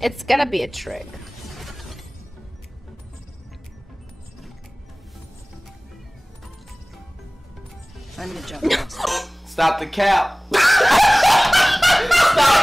It's gonna be a trick. I'm gonna jump. Stop the cap. Stop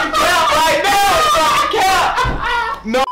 the cap right now. Stop the cap. No,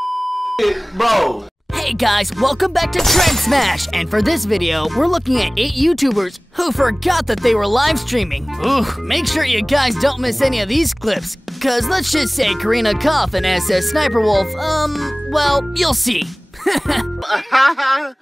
bro. Hey guys, welcome back to Trend Smash! And for this video, we're looking at 8 YouTubers who forgot that they were live streaming. Ooh, make sure you guys don't miss any of these clips, cause let's just say Corinna Coffin as a Sniper Wolf, um, well, you'll see.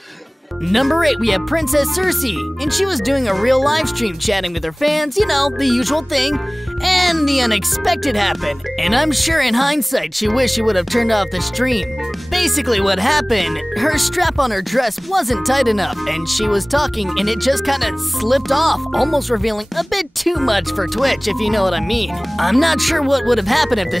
Number 8, we have Princess Cersei, and she was doing a real live stream chatting with her fans, you know, the usual thing, and the unexpected happened. And I'm sure in hindsight she wished she would have turned off the stream. Basically what happened, her strap on her dress wasn't tight enough, and she was talking and it just kinda slipped off, almost revealing a bit too much for Twitch, if you know what I mean. I'm not sure what would have happened if the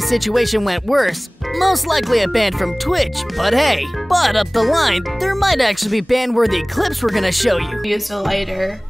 situation went worse, most likely a ban from Twitch, but hey, but up the line, there might actually be ban-worthy clips we're gonna show you. use a lighter,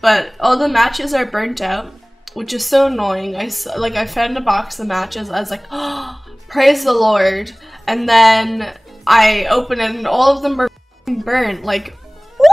but all the matches are burnt out, which is so annoying. I like I found a box of matches. I was like, oh, praise the Lord, and then I opened it and all of them were burnt. Like, woo!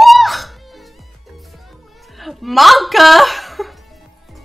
Monka.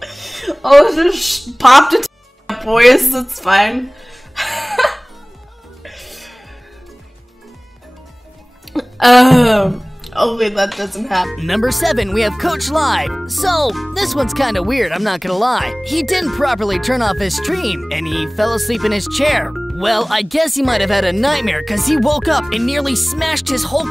oh, just popped it, boys. It's fine. um. Hopefully that doesn't happen. Number 7, we have Coach Live. So, this one's kinda weird, I'm not gonna lie. He didn't properly turn off his stream, and he fell asleep in his chair. Well, I guess he might have had a nightmare, cause he woke up and nearly smashed his whole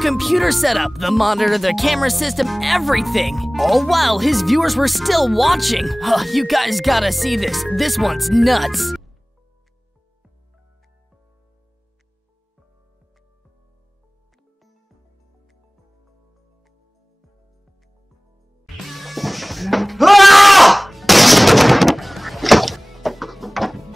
computer setup, the monitor, the camera system, everything. All while his viewers were still watching. Oh, you guys gotta see this. This one's nuts.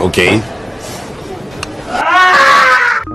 Okay.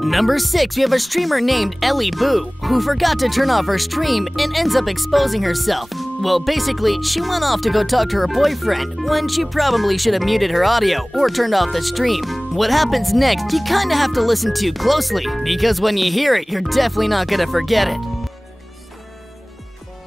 Number 6, we have a streamer named Ellie Boo, who forgot to turn off her stream and ends up exposing herself. Well, basically, she went off to go talk to her boyfriend when she probably should have muted her audio or turned off the stream. What happens next, you kinda have to listen to closely, because when you hear it, you're definitely not gonna forget it.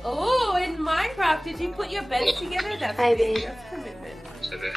Oh, in Minecraft, did you put your beds together? That's Hi, big. babe. That's commitment.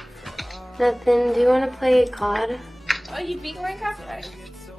Nothing. Do you want to play COD? Oh, you beat Minecraft? Right.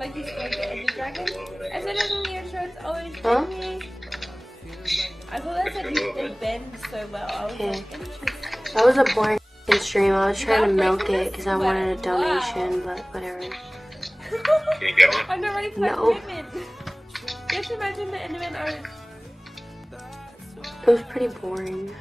Like you spoke the Ender Dragon? I said it in your shorts, always Huh? me. I thought that said you they bend so well. I was Okay. like, interesting. That was a boring stream. I was trying to milk it because I wanted a wow. donation, but whatever. I'm not ready for that No. commitment. Just imagine the Endermen are It was pretty boring.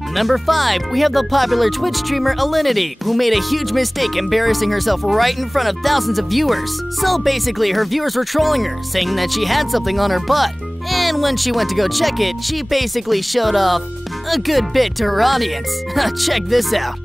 Number 5, we have the popular Twitch streamer Alinity, who made a huge mistake embarrassing herself right in front of thousands of viewers. So basically, her viewers were trolling her, saying that she had something on her butt. And when she went to go check it, she basically showed off a good bit to her audience. check this out.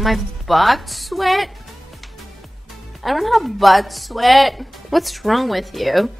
My butt sweat? I don't have butt sweat. What's wrong with you?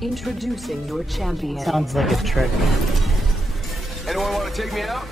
Introducing your champion. Sounds like a trick. Anyone want to take me out?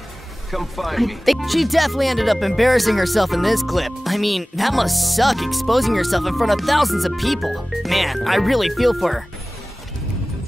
Come find me. She definitely ended up embarrassing herself in this clip. I mean, that must suck exposing yourself in front of thousands of people. Man, I really feel for her.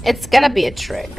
It's gonna be a trick.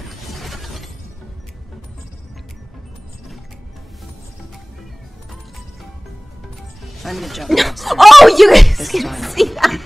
I'm gonna jump. Oh, you guys can see that.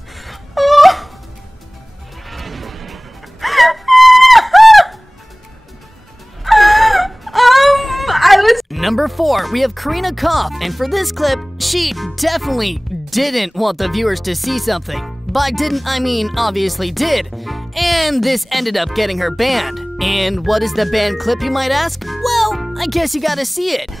Number 4, we have Corinna Kopf, and for this clip, she definitely didn't want the viewers to see something. By didn't, I mean obviously did. And this ended up getting her banned. And what is the banned clip, you might ask? Well, I guess you gotta see it.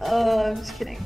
Oh, I'm just kidding.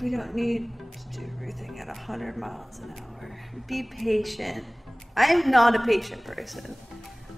We don't need to do everything at 100 miles an hour. Be patient. I am not a patient person.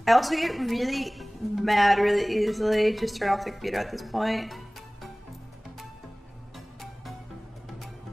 I also get really mad really easily. Just turn off the computer at this point.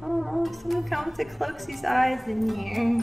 Oh, someone comes to Cloaksy's eyes in here.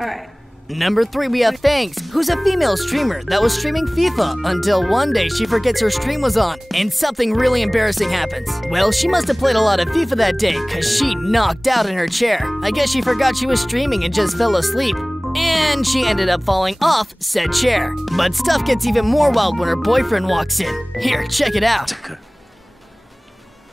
Alright. Number three, we have Thanks, who's a female streamer that was streaming FIFA until one day she forgets her stream was on and something really embarrassing happens. Well, she must have played a lot of FIFA that day because she knocked out in her chair. I guess she forgot she was streaming and just fell asleep. And she ended up falling off said chair. But stuff gets even more wild when her boyfriend walks in. Here, check it out.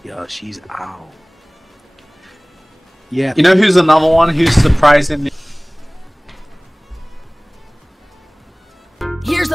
Yo, she's out. Yeah. You know who's another one who's surprisingly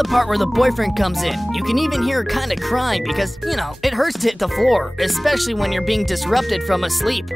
part where the boyfriend comes in. You can even hear her kind of crying because, you know, it hurts to hit the floor, especially when you're being disrupted from a sleep.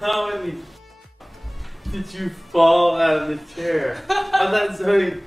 How many did you fall out of the chair? I thought Zoe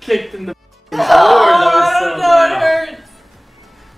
kicked in the floor. that was so loud.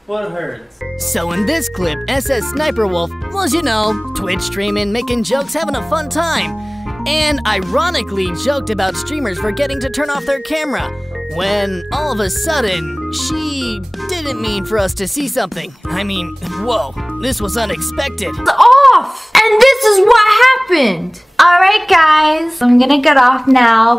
What hurts? So in this clip, SSSniperWolf was, you know, Twitch streaming, making jokes, having a fun time. And ironically joked about streamers forgetting to turn off their camera. When all of a sudden, she didn't mean for us to see something. I mean, whoa, this was unexpected. off! And this is what happened! Alright guys, I'm gonna get off now.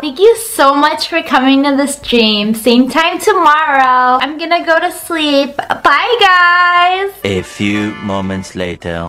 Thank you so much for coming to the stream. Same time tomorrow. I'm gonna go to sleep. Bye guys! A few moments later.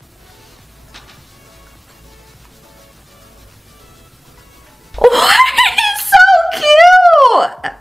What? He's so cute!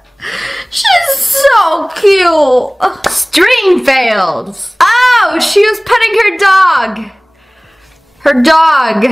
She's so cute! Stream fails! Oh, she was petting her dog! Her dog!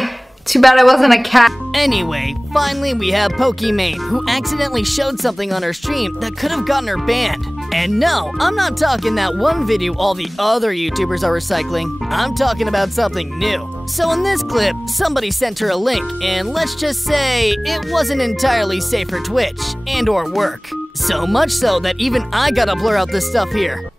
Too bad I wasn't a cat. Anyway, finally we have Pokimane, who accidentally showed something on her stream that could have gotten her banned. And no, I'm not talking that one video all the other YouTubers are recycling. I'm talking about something new. So in this clip, somebody sent her a link, and let's just say it wasn't entirely safe for Twitch and or work. So much so that even I gotta blur out this stuff here.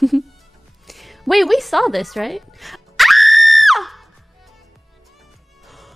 Wait, we saw this, right?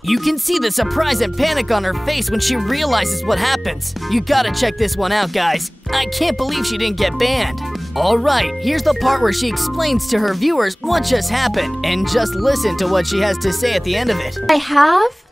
You can see the surprise and panic on her face when she realizes what happens. You gotta check this one out, guys. I can't believe she didn't get banned. Alright, here's the part where she explains to her viewers what just happened, and just listen to what she has to say at the end of it. I have.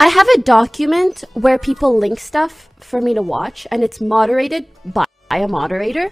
I have a document where people link stuff for me to watch, and it's moderated by a moderator.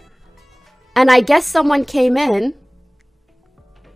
And I guess someone came in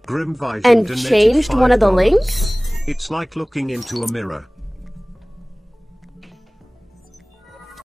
Grim and changed one of the links. It's like looking into a mirror.